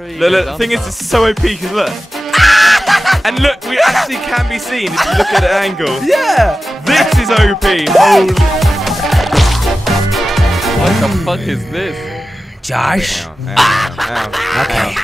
Look, look, the thing is, it's so OP, because look. and look, we actually can be seen if you look at the angle. Yeah. This is OP. Holy. What the fuck is this? Josh, Okay.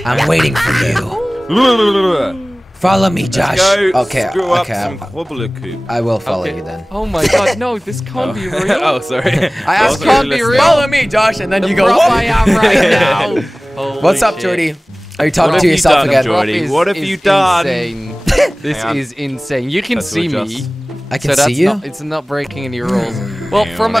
I'm waiting for you. Follow me, Josh. Go okay, screw up okay. some I'm- I will follow Okay. you then. Oh my god, no, this can't be oh, real. oh, sorry. I asked can't be real. Follow me, Josh, and then The you go. rough I am right now. Holy What's up, shit. Jordi? Are you talking to you yourself done, again? Jordi? Is- What have you done? Insane. this Hang on. is insane. You can That's see me. I can so that's see you. Not, it's not breaking any rules. Well, from a,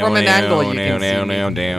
from an angle you can see me. Okay,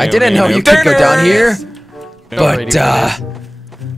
I didn't know you could go down here, but uh,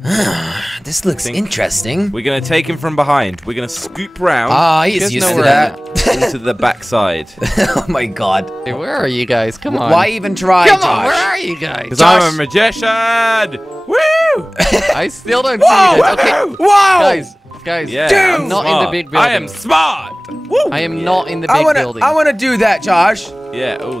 this looks interesting. We're gonna take him from behind. We're gonna scoop round Ah, he's used to that. into the backside. oh my god. Hey, where are you guys? Come on. Why even try, Come Josh? on, where are you guys? Because I'm a magician. Woo! I still don't see Whoa! you guys. Okay, Whoa! guys, guys, Yeah, Dude! I'm not in the big building. I am smart. Woo! I am not in the big I big wanna, building. I wanna do that, Josh. Yeah. Oh,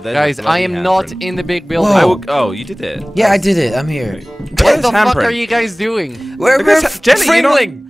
there's Guys, a I bloody am not handprint. in the big building. I will, oh, you did it. Yeah, I did it. I'm here. What the fuck are you guys doing? We're, Look we're Jenny, you're not- fringling.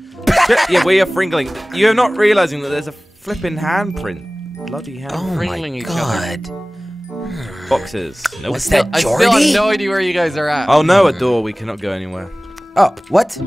yeah, we are fringling. You're not realizing that there's a flipping handprint. Bloody hand. Oh my each other. god. Boxes. Nope. What's that, I still have no idea where you guys are at. Oh no, a door. We cannot go anywhere. Oh, what?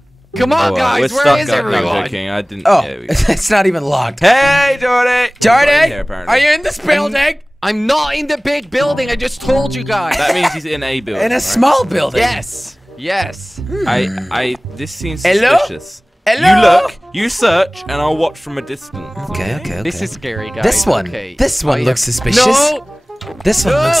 Come on, oh, well, guys, we're where is stuck. No, I'm joking. I didn't. Oh, yeah, we- it's not even locked. hey, Jordi. Jordi, He's not in here, are you in this building? I'm not in the big building. I just told you guys. That means he's in a building. In a right? small building. yes. Yes. I, I. This seems Hello? suspicious. Hello? You look, you search, and I'll watch from a distance. Okay, okay, okay. This is scary, guys. This one. Okay. This one I looks have- suspicious. No, This one looks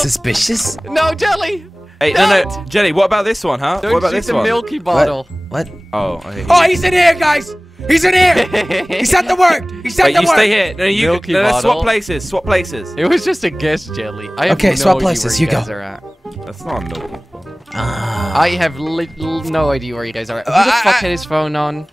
suspicious. no, Jelly. Hey, no, no, Don't. Jenny. What about this one, huh? Don't what about shoot this the one? milky bottle. What? Oh, I hate Oh, he's in here, guys. He's in here. he said the word. He said Wait, the you word. stay here. No, you. Milky no, let's bottle. swap places. Swap places. It was just a guess, Jelly. I have Okay, no swap idea places, Where you you go. guys are at. That's not a milky bottle. Ah. I have li- l- no idea where you guys are at. Who Uh, the I- fuck I- had his phone on?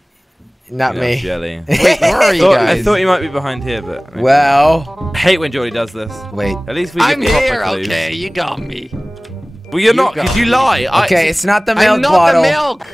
Not You know, me. Jelly. Wait, where are you Thought- guys? I thought you might be behind here, but Well, I hate when Jordi does this. Wait. At least we I'm get proper here. clues. Okay, you got me. Well, you're You not, got because you me. lie. I- okay, it's not the milk I'm not bottle. the milk.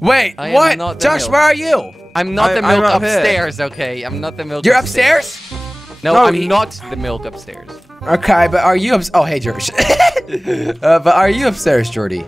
Wait, I what? not the Josh, milk. where are you? I'm not I- the I'm milk up here. upstairs. Okay, I'm not the milk. You're upstairs? No, No, I'm he- not the milk upstairs. Okay, but are you ups- Oh, hey, George. uh, but are you upstairs, Jordi?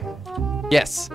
Yes,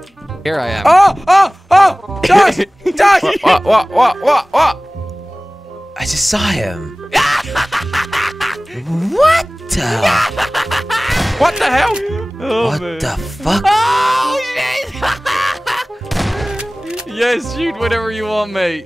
here I am. Oh, oh, oh! Josh! Josh! What, what, what, what, what? I just saw him. what the? What the hell? Oh, What man. the fuck? Oh shit! yes, shoot whatever you want, mate.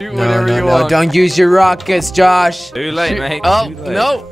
Shoot No, whatever no, you no, want. Don't use your rockets, Josh. Too late, Shoot- mate. Oh Too late. no!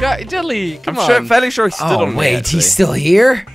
God, Jelly, I'm come on. sure, fairly sure he stood Oh on me, wait, actually. he's still here?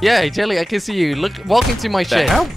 Yeah, Jelly, I can see you. Look, walk into my The shed. hell?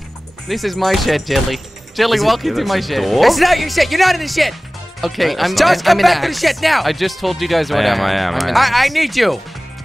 This is my shed, Jelly. Jelly, Is it- into my shed. door? It's not your shit. You're not in the shed. Okay, That's I'm. Josh, I'm, come I'm back to the shed now. I just told you guys what I I am, I am, I'm I am. I, I need you.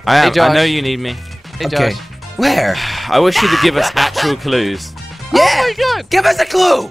I am. Hey, I know you need me. Hey, Okay. Josh. Where? I wish you to give us actual clues. Oh yeah. Oh my god! Give us a clue.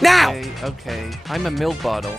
Now. Okay, okay. I'm a milk bottle.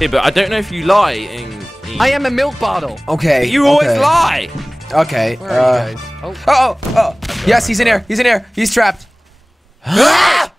Yeah, but I don't know if you lie in. in I am a milk bottle. Okay. You always okay. lie. Okay. Where are uh, you guys? Oh, Oh, oh, oh. Yes, he's in here. He's in here. He's trapped. ah!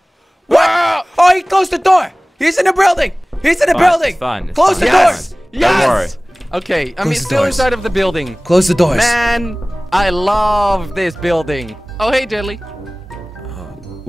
What? Oh, he closed the door. He's in the building. He's in the Fine, building. it's fine, it's Close fine. the Yes! door. yes! Don't worry. Okay, I'm Close still inside of the building. Close the doors. Man, I love this building. Oh, hey, Jelly.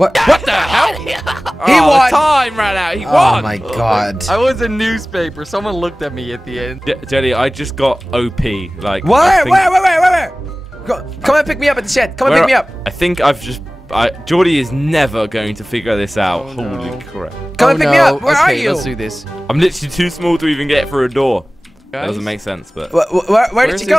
What? What the hell? Oh, he oh, won. The time ran out. He Oh won. my god. I was a newspaper. Someone looked at me at the end. Je- Jelly, I just got OP. Like. I Where? think- Where? Where? Where? Where? Where? Go, come and pick me up at the shed. Come and where pick me up. I think I've just. I, Jordi is never going to figure this out. Oh, Holy no. crap. Come oh, and pick no. me up. Where okay, are you? let's do this. I'm literally too small to even get through a door. That doesn't make sense, but Wh- wh- Where, where did Where's you this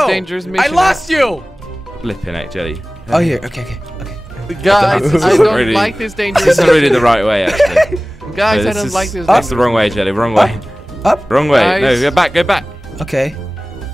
go? dangerous I mission lost you. flipping out, Jelly. Oh here. Okay, okay, okay. Guys, I don't really- like this dangerous This isn't really the right way, actually. Guys, No, I don't is- like this. That's the wrong way, Jelly. Wrong way. Up. Wrong way. No, Guys. go back. Go back. Okay.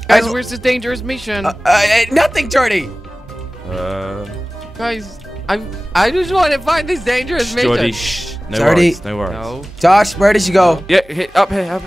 Guys, where's this dangerous mission? Uh, uh, nothing, Jordi. Uh, Guys, I I just want to find this dangerous mission. Jordi, shh. No Jordi. worries. No worries. No. Josh, where did you go? Yeah, hit, up here. Up.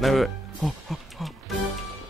No. Oh, oh, oh.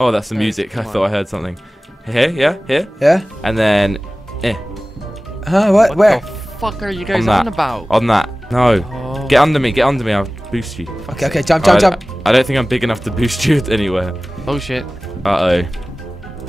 Oh, that's the Guys, music. I come thought. I heard something. Here, yeah, here, Yeah. and then, eh. Huh? What? What Where? the fuck are you guys On on about? On that. No. Oh. Get under me. Get under me. I'll boost you. Okay, okay, jump, jump, I, jump. I don't think I'm big enough to boost you anywhere. Oh shit. Uh oh.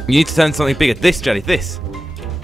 You need to turn something bigger. This, Jelly. This.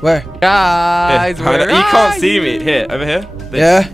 Where? Here. Guys, I where know- you are can't see me. Here. Over here. This. Yeah.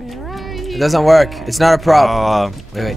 It doesn't work. It's not a prop. Ah. wait, wait.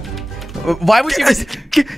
Uh, Why would you? wait,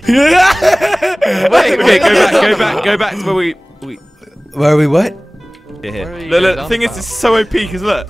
Wait, okay, go back, go back, go back to where we. we Where are we? What? Here, here. Where are you Look, look, the on thing is, it's so OP because look.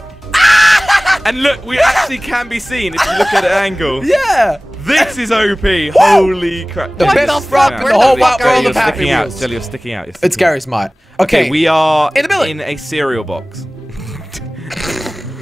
and look, we actually can be seen if you look at an angle. Yeah. This is OP. Holy crap. The What best the prop in the the whole fuck wide world you? of You're Happy sticking out, Jelly, you're sticking out. You're It's sticking Gary Smart. Okay. Okay, we are In the building. in a cereal box.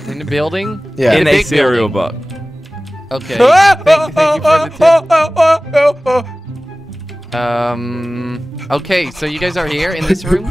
In the building? Yeah. in a a cereal building. box. Okay. Thank, thank you for the tip. Um. Okay, so you guys are here in this room.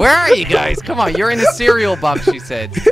Where are you guys? Come on, you're in a cereal box. she said.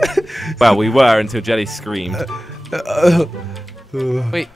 Well, we were until Jelly screamed. Wait.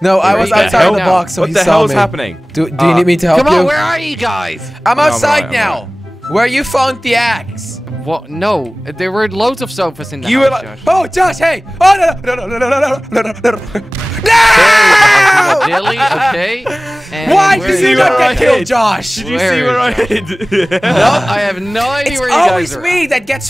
No, I was are you outside guys the now? box, so what he the saw hell's me. happening? Do, do you Uh, need me to help Come you? on, where are you guys? I'm No, I'm outside alright, I'm now. Where you found the axe? What? No, there were loads of sofas in the You house, were like- Josh. Oh, Josh, hey! Oh no no no no no no no no no no no! No! Dilly, okay. And Why where did are you you not where get I killed, hid? Josh? Did you Where see where I is hid? No, I have no idea It's where you always guys are. me that gets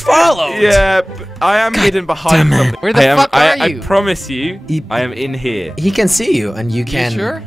followed. yeah, but I am hidden behind damn it. something. Where the I am, fuck I, are I you? promise you, He- I am in here. He can see you, and you You can sure?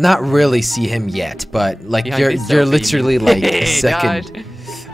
Not really see him yet, but like Behind you're you're selfie, literally like a second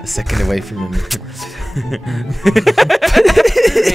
a second away from him. Hey,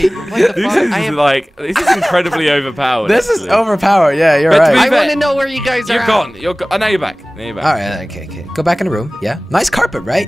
what the This fuck? is I, am, like this is incredibly overpowered. this is overpowered. Yeah, you're But right. I want to know where you guys are. You're at. gone. You're gone. Oh, now you're back. Now you're back. All right, okay, okay. Go back in the room. Yeah, nice carpet, right?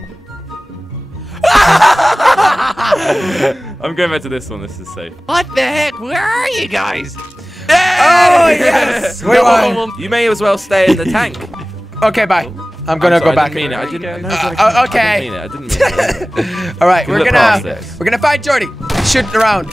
I'm going back to this one. This is safe. What the heck? Where are you guys? Oh yes. Wait, why? You may as well stay in the tank. Okay, bye. I'm gonna I'm sorry, go back. I didn't mean it. I didn't. no, Uh, Jelly, uh, I okay. didn't mean it. I didn't mean it. All right, we're gonna we're gonna find Jordi. Shoot around.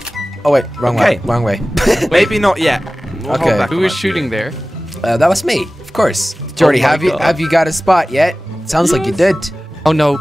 Oh wait, wrong way. Okay. Wrong way. Maybe not yet. We'll Okay. back Who on is that. shooting there? Uh, that was me, of course. Jordi, Oh my have you have you got a spot yet? Sounds like you did. Oh no.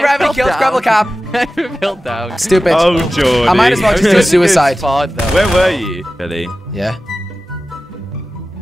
Gravity fell kills down. Gravel Cop. I fell down. Stupid. Oh, Jordi. I might as well just Okay. do suicide. Spot. Where were you, Billy? Yeah.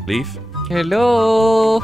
Leaf? Hello.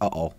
Uh oh.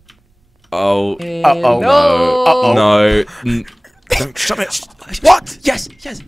Oh. Uh-oh. Hello. Uh-oh. No. N- Don't shut it. What? Yes. Yes.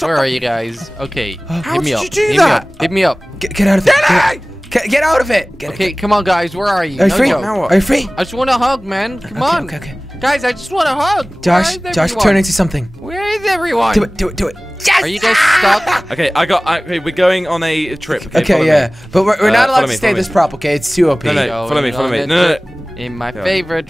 Where are you guys? Okay. How hit me did up. you do hit that? Me up. Hit me up. Get, get out of it. Get, out- get, get out of it. Get, Okay, come on, guys. Where are you? Are you No free? joke. Now what? Are you free? I just want a hug, man. Come Okay, on. okay, okay. Guys, I just want a hug. Josh, Josh, turn into something. Where is everyone? Do it. Do it. Do it. Yes. Are you guys stuck? Okay, I got. I, okay, we're going on a trip. Okay, Okay, yeah, Me. but we're, we're Uh, not allowed to me, stay this me. prop. Okay, it's too OP. No, no, Going follow me, follow me. a No, no, In my Yeah. favorite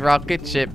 rocket ship.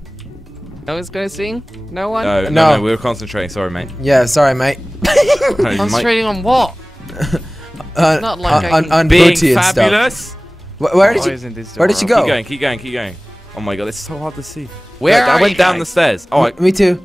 No one's gonna sing? No one? no, no, No. no, we were concentrating. Sorry, mate. Yeah, sorry, mate. No, you might- Concentrating on what? Uh, not like on, I on, on Being booty and stuff. fabulous. Wh- Where did Why you? isn't this the where did you go? Keep going, keep going, keep going. Oh my god, it's so hard to see. Where Look, are I went you down the stairs. Oh, I, Me too.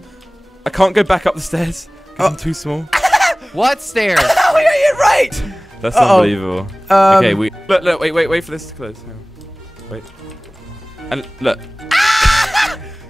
I can't go back up the stairs. 'cause Oh. I'm too small. What stairs? Oh, yeah, you're right. That's Uh-oh. unbelievable. Um, okay, we look, look, wait, wait, wait for this to close. Wait. And look.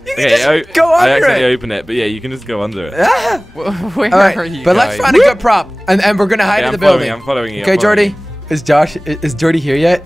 You can Okay, just I, go I under accidentally it. open it, but yeah, you can just go under it. Ah. Where All right, are you but guys? let's find a good prop, and, and we're gonna hide Okay, in I'm the following building. you, I'm following you. okay, Jordi, is Josh is, is Jordi here yet?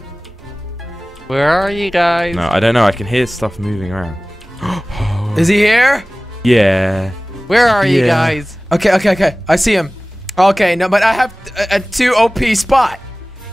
Where are you guys? No, I don't know. I can hear stuff moving around. Is he here? Yeah. Where are you guys? Okay, okay, okay. I see him. Okay, no, but I have a, a two OP spot.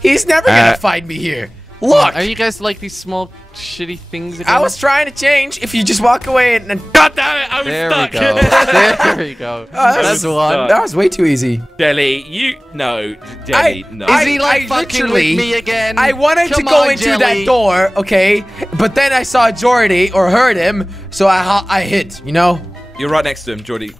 He's never gonna Uh, find me here. Look, Are you guys like these small shitty things again? I was trying to change. If you just walk away and, and God damn it! I was There stuck. we go. there we go. Oh, that's That's one. that was way too easy. Jelly, you no. Jelly, I- no. Is he like fucking literally- with me again? I wanted to go on, into Jelly. that door, okay, but then I saw Jordi or heard him, so I I hit. You know. You're right next to him, Jordi.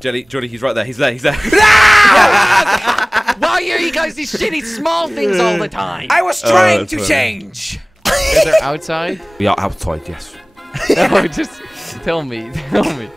Jelly, Jordi, he's right there. He's there. He's there. Ah! Why are you guys these shitty small things all the time? I was trying oh, that's to funny. change. Is there outside? we are outside. Yes. No, just tell me. Tell me.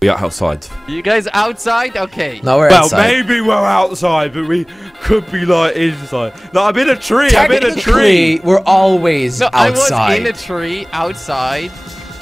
We are outside. You guys outside? Okay. No, we're Well, outside. maybe we're outside, but we could be like inside. No, I'm in a tree. I'm in a tree. We're always No, I was in a tree outside.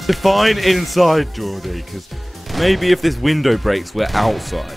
Define inside, Jordi, because maybe if this window breaks, we're outside.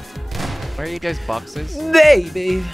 Where are you guys boxes? Baby.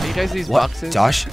Are you guys these What? boxes? Josh?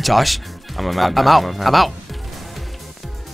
Josh? I'm a mad I'm man, out. a mad I'm out.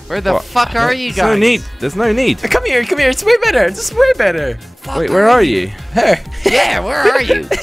Where the What? fuck are you There's guys? no need. There's no need. Come here, come here. It's way better. It's way better. Wait, where are you? Here. Yeah, where are you?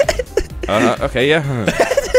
Uh, okay, yeah.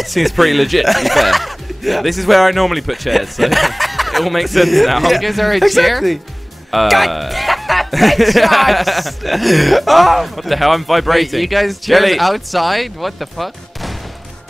Seems pretty legit, to be fair. This is where I normally put chairs, so it all makes sense now. you guys are a Exactly. Uh, Josh! Oh, what the hell? I'm Wait, vibrating. you guys Jelly. outside? What the fuck?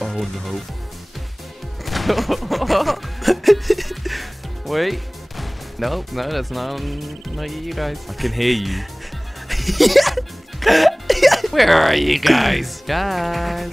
Oh no. Wait. Nope, no, that's not, not you guys. I can hear you. Where are you guys? Guys.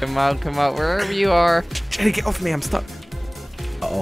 come out, come out, wherever you are. Jelly, get off me. I'm stuck. Uh-oh.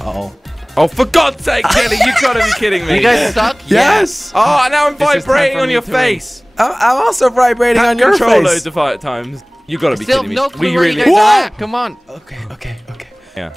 Uh-oh. Oh, Oh, for God's sake, Jelly, you gotta be kidding me. You guys stuck? Yes. Oh, ah, now I'm This is time vibrating on your face. I'm, I'm also vibrating Tap on your control face. loads of fi- times. You gotta be Still kidding me. no clue we where really. you guys are. Come on. Okay, okay, okay. Yeah.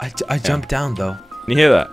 I, j- I jumped down though. Can you hear that?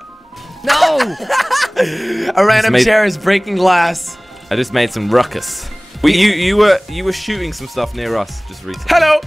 No! A random made- chair is breaking glass. I just made some ruckus. We, you, you were, you were shooting some stuff near us just recently. Hello.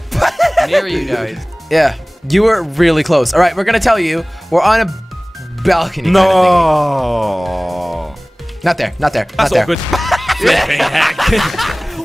Near you guys. yeah, you were really close. All right, we're gonna tell you we're on a balcony. kind of No. thingy. not there. Not there. That's not all there. good.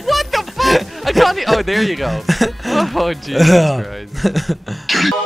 What the fuck? I can't. Oh, there you go. Oh, Jesus Christ.